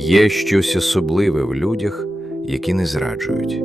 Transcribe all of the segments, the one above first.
Є щось особливе в людях, які не зраджують.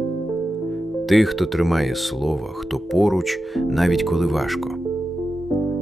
Тих, хто тримає слово, хто поруч, навіть коли важко.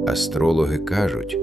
Астрологи кажуть,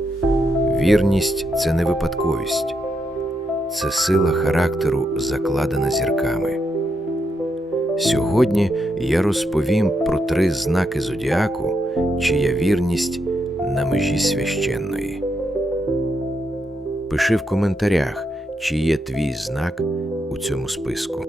вірність це не випадковість, це сила характеру, закладена зірками. Сьогодні я розповім про три знаки зодіаку, чия вірність на межі священної. Пиши в коментарях, чи є твій знак у цьому списку.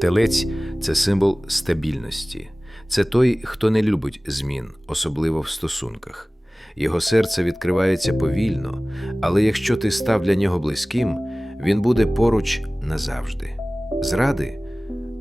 Телець це символ стабільності. Це той, хто не любить змін, особливо в стосунках. Його серце відкривається повільно, але якщо ти став для нього близьким, він буде поруч назавжди. Зради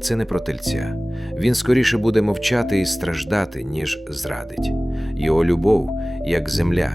це не про тельця. Він скоріше буде мовчати і страждати, ніж зрадить. Його любов, як земля,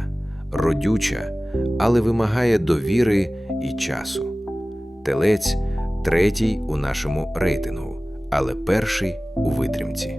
родюча, але вимагає довіри і часу. Телець третій у нашому рейтингу, але перший у витримці.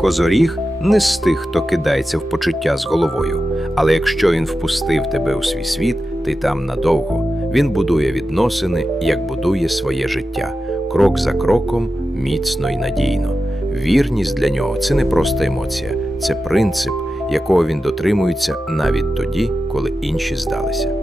Козоріг не з тих, хто кидається в почуття з головою. Але якщо він впустив тебе у свій світ, ти там надовго. Він будує відносини, як будує своє життя, крок за кроком, міцно і надійно. Вірність для нього це не просто емоція, це принцип, якого він дотримується навіть тоді, коли інші здалися.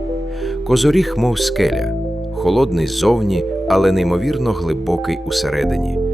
Козоріг, мов скеля, холодний ззовні, але неймовірно глибокий усередині.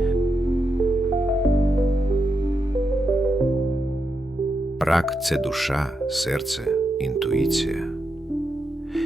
Рак це душа, серце, інтуїція.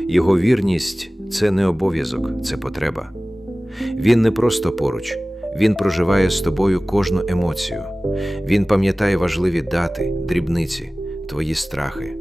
Його вірність це не обов'язок, це потреба. Він не просто поруч, він проживає з тобою кожну емоцію. Він пам'ятає важливі дати, дрібниці, твої страхи.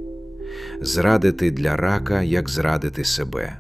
Зрадити для рака, як зрадити себе.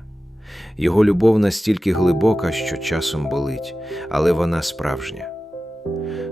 Його любов настільки глибока, що часом болить, але вона справжня.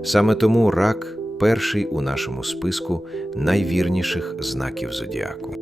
Саме тому рак перший у нашому списку найвірніших знаків зодіаку.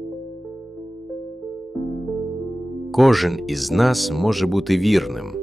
Кожен із нас може бути вірним,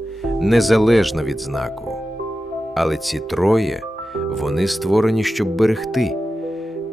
незалежно від знаку. Але ці троє вони створені, щоб берегти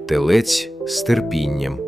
телець з терпінням,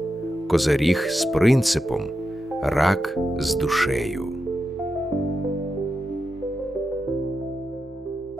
козаріг з принципом, рак з душею.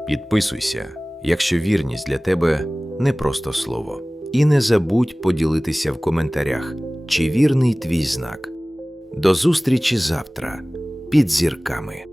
Підписуйся, якщо вірність для тебе не просто слово. І не забудь поділитися в коментарях, чи вірний твій знак. До зустрічі завтра під зірками.